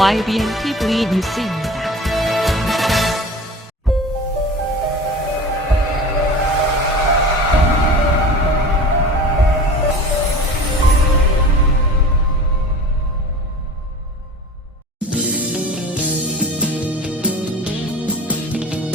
YBN TV 뉴스입니다.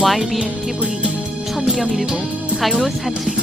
YBN TV 선경일보 가요 산책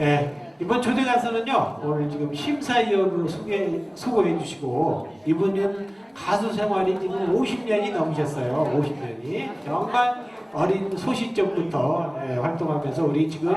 예, 이번 초대 가수는요 오늘 지금 심사위원으로 소개 수고해 주시고 이분은 가수 생활이 지금 50년이 넘으셨어요. 50년이 정말 어린 소시점부터 예, 활동하면서 우리 지금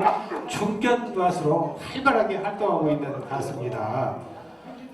중견 가수로 활발하게 활동하고 있는 가수입니다.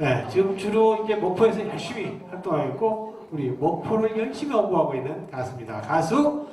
예, 지금 주로 이제 목포에서 열심히 활동하고 우리 목포를 열심히 홍보하고 있는 가수입니다. 가수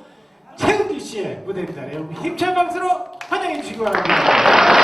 최은주 씨의 무대입니다. 여러분 힘찬 박수로 환영해 주시기 바랍니다.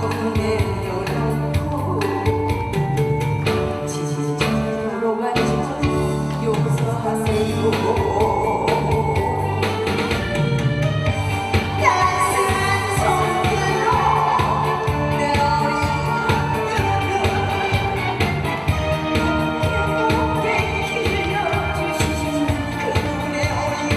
자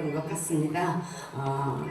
맺어졌던 것 같습니다. 어,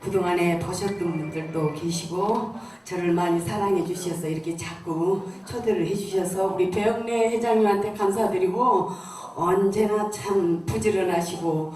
그동안에 보셨던 분들도 계시고 저를 많이 사랑해 주셔서 이렇게 자꾸 초대를 해 주셔서 우리 배영래 회장님한테 감사드리고 언제나 참 부지런하시고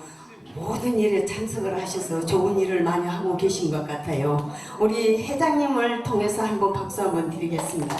모든 일에 참석을 하셔서 좋은 일을 많이 하고 계신 것 같아요. 우리 회장님을 통해서 한번 박수 한번 드리겠습니다.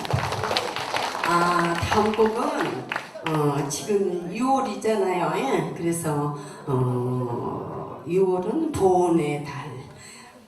아, 다음 곡은 어, 지금 6월이잖아요. 예? 그래서 어, 6월은 보온의 달.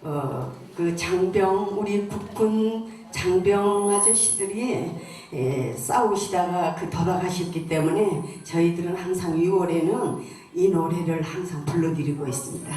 어, 그 장병 우리 국군 장병 아저씨들이 예, 싸우시다가 그 돌아가셨기 때문에 저희들은 항상 6월에는 이 노래를 항상 불러드리고 있습니다.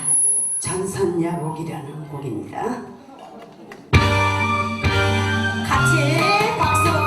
전선야곡이라는 곡입니다. 같이 박수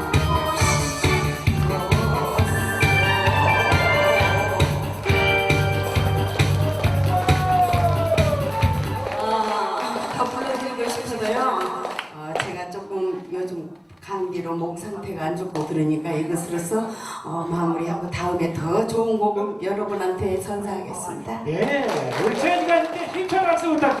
어, 마무리하고 다음에 더 좋은 곡을 여러분한테 선사하겠습니다. 예, 우리 최지가 힘찬 박수 부탁드립니다.